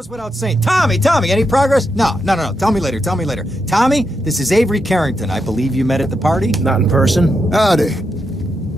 goes without saying. Tommy, Tommy, any progress? No, no, no, no. Tell me later. Tell me later. Tommy, this is Avery Carrington. I believe you met at the party. Not in person. Howdy.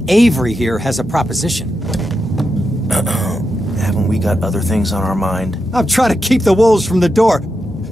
Avery here has a proposition. Uh-oh. Haven't we got other things on our mind? I'm trying to keep the wolves from the door.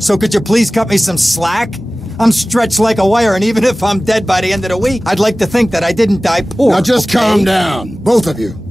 So could you please cut me some slack? I'm stretched like a wire, and even if I'm dead by the end of the week, I'd like to think that I didn't die poor. Now just okay? calm down, both of you.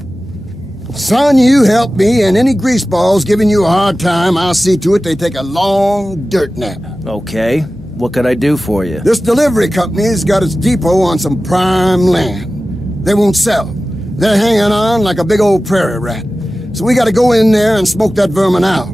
Son, you help me, and any greaseballs giving you a hard time, I'll see to it they take a long dirt nap. Okay. What could I do for you? This delivery company's got its depot on some prime land. They won't sell. They're hanging on like a big old prairie rat. So we gotta go in there and smoke that vermin out.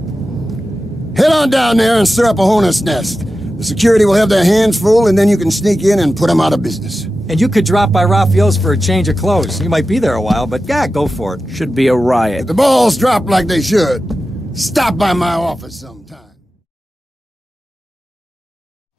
Head on down there and stir up a hornet's nest. The security will have their hands full, and then you can sneak in and put them out of business. And you could drop by Rafael's for a change of clothes. You might be there a while, but yeah, go for it. Should be a riot. If the balls drop like they should, stop by my office sometime.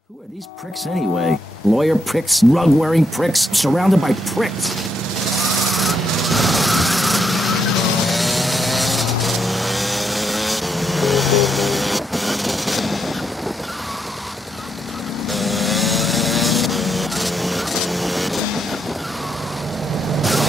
Who are these pricks anyway? Lawyer pricks, rug wearing pricks, surrounded by pricks.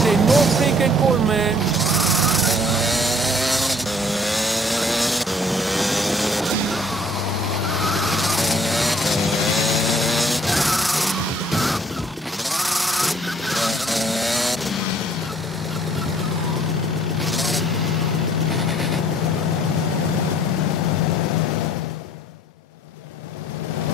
Dice, no freaking man.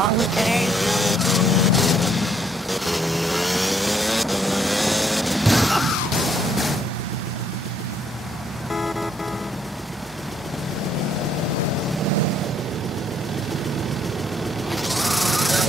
Wrong with?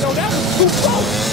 Yo, that was too close.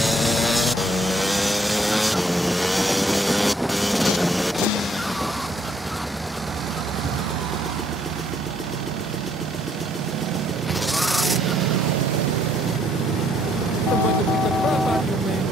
I'm going to beat the crap out of you, man.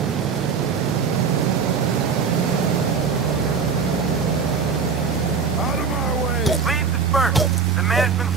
Out of my way! Please disperse. The management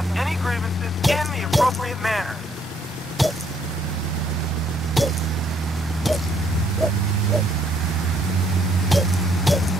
will discuss any grievances in the appropriate manner.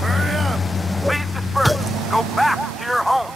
Hurry up! Please disperse. Go back to your home.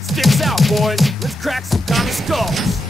Sticks out, boys. Let's crack some common skulls.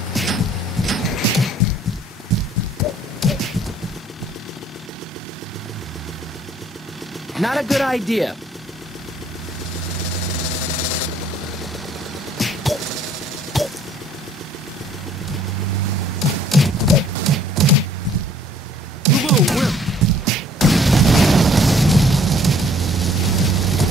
Not a good idea.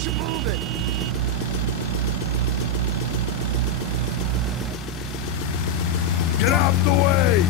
Why ain't you moving? Get out the way!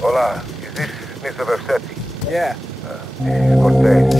Hola, is this Mr. Vercetti? Yeah, Cortez.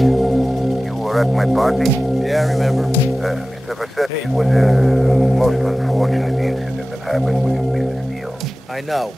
You were at my party? yeah, I remember. Uh, Mr. Vercetti, it was a most unfortunate incident that happened with your business deal. I know.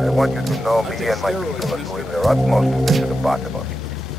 I want you to know me and my people are doing their utmost to to the bottom of it.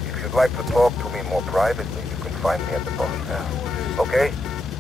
If you'd like to talk to me more privately, you can find me at the police house. Okay?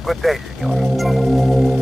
Good day, senor.